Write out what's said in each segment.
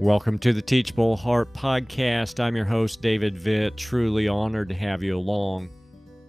Welcome to the Teachable Heart Podcast. I'm your host, David Vitt. Truly honored to have you along.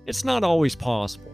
It's not always possible,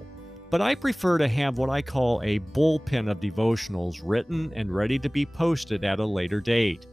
but I prefer to have what I call a bullpen of devotionals written and ready to be posted at a later date.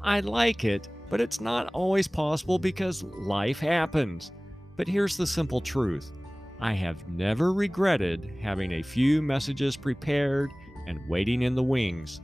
I like it, but it's not always possible because life happens. But here's the simple truth I have never regretted having a few messages prepared and waiting in the wings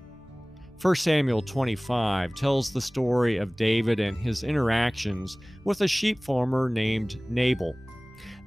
1 Samuel 25 tells the story of David and his interactions with a sheep farmer named Nabal.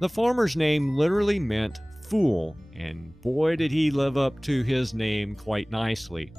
The farmer's name literally meant fool, and boy did he live up to his name quite nicely.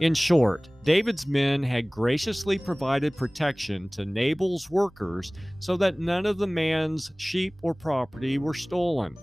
In short, David's men had graciously provided protection to Nabal's workers so that none of the man's sheep or property were stolen.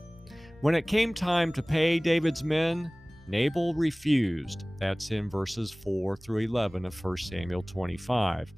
When it came time to pay David's men, Nabal refused. That's in verses 4 through 11 of 1 Samuel 25.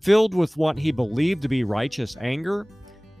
Filled with what he believed to be righteous anger,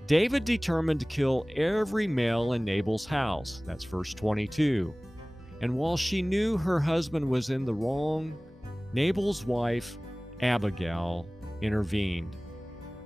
David determined to kill every male in Nabal's house. That's verse 22. And while she knew her husband was in the wrong, Nabal's wife, Abigail, intervened.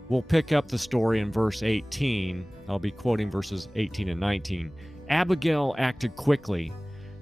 We'll pick up the story in verse 18. I'll be quoting verses 18 and 19. Abigail acted quickly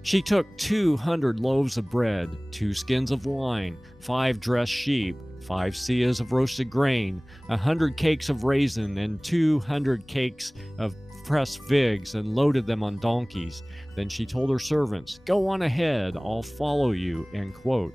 she took 200 loaves of bread, two skins of wine, five dressed sheep, five seahs of roasted grain, a hundred cakes of raisin, and 200 cakes of pressed figs, and loaded them on donkeys. Then she told her servants, Go on ahead, I'll follow you. End quote.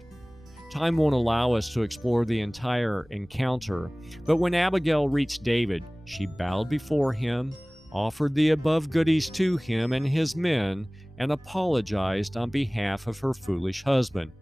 Time won't allow us to explore the entire encounter, but when Abigail reached David, she bowed before him, offered the above goodies to him and his men, and apologized on behalf of her foolish husband.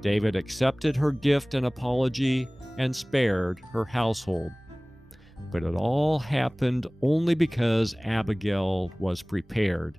David accepted her gift and apology and spared her household. But it all happened only because Abigail was prepared.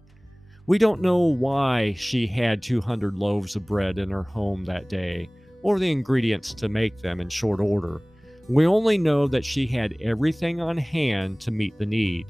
We don't know why she had 200 loaves of bread in her home that day, or the ingredients to make them in short order. We only know that she had everything on hand to meet the need.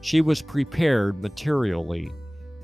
She was prepared materially,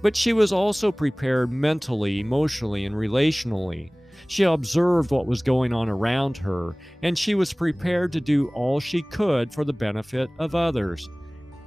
but she was also prepared mentally, emotionally, and relationally. She observed what was going on around her, and she was prepared to do all she could for the benefit of others.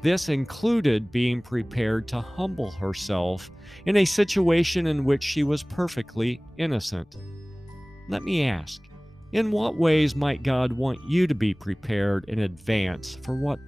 This included being prepared to humble herself in a situation in which she was perfectly innocent. Let me ask, in what ways might God want you to be prepared in advance for what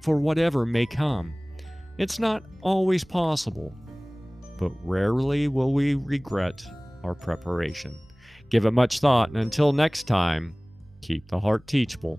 for whatever may come. It's not always possible, but rarely will we regret our preparation. Give it much thought, and until next time, keep the heart teachable.